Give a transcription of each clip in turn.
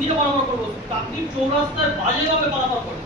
দিয়ে পারাপার করব। কাকদ্বীপ চৌরাস্তায় বাজেভাবে পারাপার করে।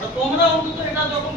আর তোমরা অন্তত এটা যখন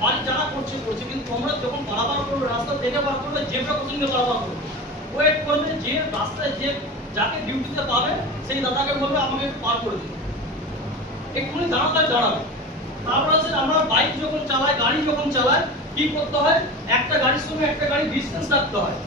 বাড়ি যারা করছে করছে, কিন্তু তোমরা যখন পারাপার করবে, রাস্তা দেখে পার করবে জেব্রা ক্রসিং দিয়ে পারাপার করবে। ওয়েট করবে যে রাস্তায় যে যাকে ডিউটিতে পাবে, সেই দাদাকে বলবে, আমাকে পার করে দিন। এক্ষুনি দাঁড়াতে দাঁড়াবে। তারপর আছে আমরা বাইক যখন চালাই, গাড়ি যখন চালাই, কি করতে হয়? একটা গাড়ির সঙ্গে একটা গাড়ি ডিস্টেন্স রাখতে হয়।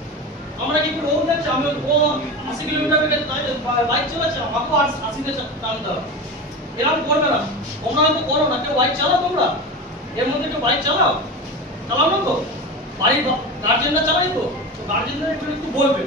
আমরা কি ও যাচ্ছে আমি ও আশি কিলোমিটার বাইক চালাচ্ছে, আমাকেও আশ- আশিতে টানতে হবে। এরকম করবে না। তোমরা হয়তো করো না, কেউ বাইক চালাও তোমরা? এর মধ্যে কেউ বাইক চালাও? চালাও না তো? বাড়ির গার্জেনরা চালাই তো? তো গার্জেনরা একটু বলবে।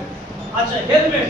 আচ্ছা হেলমেট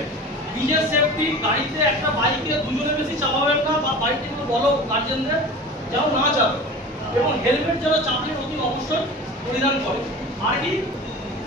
নিজের সেফটি গাড়িতে একটা বাইকে দুজনের বেশি চালাবেন না বা বাড়িতে একটু বলো গার্জেনদের যেন না চাবে এবং হেলমেট যেন চাপের অতি অবশ্যই পরিধান করে। আর কি?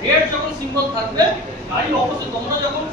রেড যখন সিম্বল থাকবে গাড়ি অবশ্যই তোমরা যখন,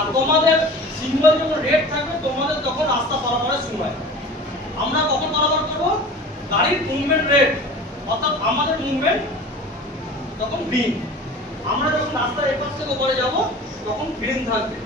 আর তোমাদের সিম্বল যখন রেড থাকবে, তোমাদের তখন রাস্তা পারাপারের সময়। আমরা কখন পারাপার করব? গাড়ির মুভমেন্ট রেড অর্থাৎ আমাদের মুভমেন্ট তখন গ্রিন আমরা যখন রাস্তার এপাশ থেকে ওপরে যাব, তখন গ্রিন থাকবে।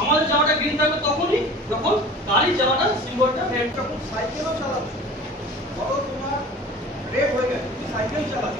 আমাদের যাওয়াটা গ্রিন থাকবে তখনই যখন গাড়ি যাওয়াটা সিম্বলটা রেড যখন সাইকেলও চালাচ্ছ, ধরো তোমার রেড হয়ে গেছে, তুমি সাইকেল চালাচ্ছ।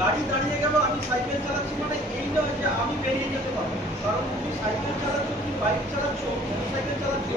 গাড়ি দাঁড়িয়ে গেল আমি সাইকেল চালাচ্ছি মানে এই নয় যে আমি বেরিয়ে যেতে পারব। কারণ তুমি সাইকেল চালাচ্ছ তুমি বাইক চালাচ্ছ সাইকেল চালাচ্ছ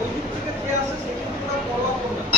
ওই দিক থেকে যে আসে সেই কিন্তু তোমরা পরোয়া করবে না।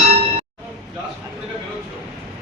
জাস্ট থেকে বেরোচ্ছ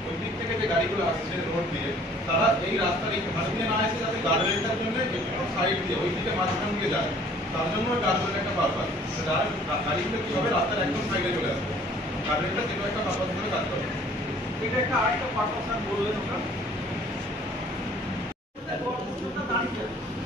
ওই দিক থেকে যে গাড়িগুলো আসছে রোড দিয়ে তারা এই রাস্তার এই ধারে দিয়ে না এসে যাতে জন্য একটু সাইড দিয়ে ওই দিকে মাঝখান দিয়ে যায়। তার জন্য একটা পারপাস গাড়িগুলো কি রাস্তার একদম সাইডে চলে আসবে? গার্ডওয়েলটা সেটা একটা পারপাস ধরে কাজ এটা একটা আরেকটা পারপাস আর বললেন ওটা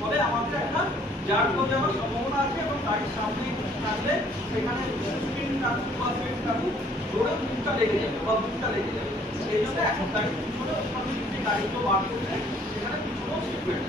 ফলে আমাদের একটা জার্ক হয়ে যাওয়ার সম্ভাবনা আছে এবং গাড়ির সামনে থাকলে সেখানে স্পিড কাটুক বা স্পিড কাটুক ধরে মুখটা লেগে যাবে বা মুখটা লেগে যাবে সেই জন্য এখন গাড়ি পিছনে ওখানে গাড়িগুলো বার করলে সেখানে পিছনেও বেল্ট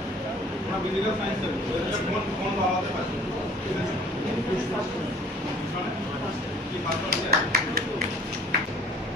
আমরা ফিজিক্যাল সায়েন্সের কোন কোন বাড়াতে পারি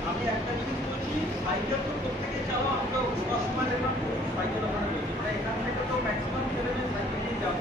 আমি একটা জিনিস বলছি সাইকেল তো প্রত্যেকে চালাও আমরা ওঠার সময় দেখলাম সাইকেল ওখানে রয়েছে এখান থেকে তো ম্যাক্সিমাম ছেলে সাইকেল নিয়ে যাব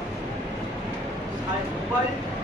মোবাইল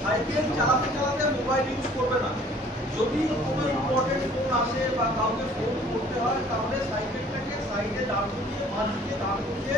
সাইকেল চালাতে চালাতে মোবাইল ইউজ করবে না। যদি কোনো ইম্পর্টেন্ট ফোন আসে বা কাউকে ফোন করতে হয়, তাহলে সাইকেলটাকে সাইডে দাঁড় করিয়ে দিয়ে দাঁড় করিয়ে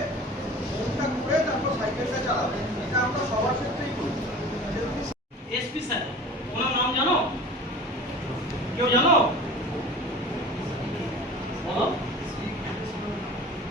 ফোনটা করে তারপর সাইকেলটা চালাবে। এটা আমরা সবার ক্ষেত্রেই করি। এসপি স্যার, ওনার নাম জানো? কেউ জানো বলো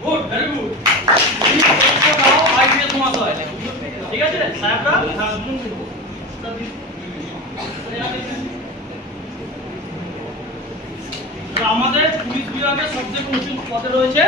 গুড ভেরি গুড আইপিএস মহাশয় ঠিক আছে সাহেবরা হ্যাঁ, আর আমাদের বিভাগের সবথেকে উঁচু পদে রয়েছে।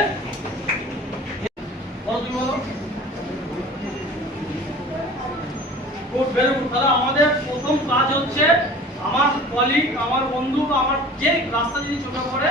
আমাদের প্রথম কাজ হচ্ছে আমার কলিগ আমার বন্ধু আমার যে রাস্তা যদি ছোট করে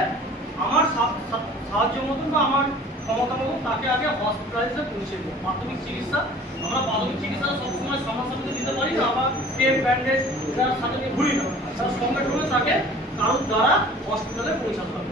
আমার সাহায্য মতন বা আমার ক্ষমতা মতন তাকে আগে হসপিটালাইজে পৌঁছে দেবো। প্রাথমিক চিকিৎসা। আমরা প্রাথমিক চিকিৎসা সবসময় সামনাসামনি দিতে পারি না আবার টেপ ব্যান্ডেজ, যারা সাথে ঘুরি না তার সঙ্গে সঙ্গে তাকে কারোর দ্বারা হসপিটালে পৌঁছাতে হবে।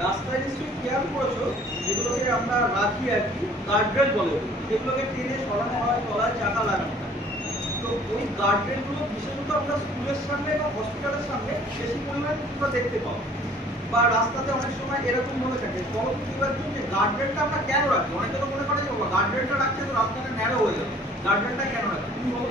রাস্তায় নিশ্চয়ই খেয়াল করেছ, যেগুলোকে আমরা রাখি আর কি গার্ডরেল বলে সেগুলোকে টেনে সরানো হয়, তলায় চাকা লাগানো তো ওই গার্ডরেলগুলো বিশেষত আমরা স্কুলের সামনে বা হসপিটালের সামনে বেশি পরিমাণে তোমরা দেখতে পাও। বা রাস্তাতে অনেক সময় এরকম মনে থাকে পরবর্তীবার জন্য গার্ডরেলটা আমরা কেন রাখব? অনেকে তো মনে করে যে গার্ডরেলটা রাখছে তো রাস্তাটা ন্যারো হয়ে যাবে। গার্ডরেলটা কেন রাখব? তুমি বলো।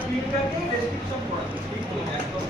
স্পিডটাকে রেস্ট্রিকশন করা ঠিক একদম।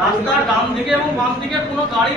রাস্তার ডান দিকে এবং বাম দিকে কোনো গাড়ি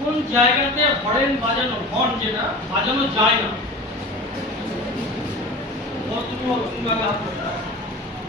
কোন জায়গাতে হরেন বাজানো হর্ন যেটা বাজানো যায় না।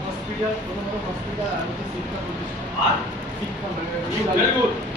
হসপিটাল প্রথমত হসপিটাল আর শিক্ষা প্রতিষ্ঠান। আর? শিক্ষা মানে ভেরি গুড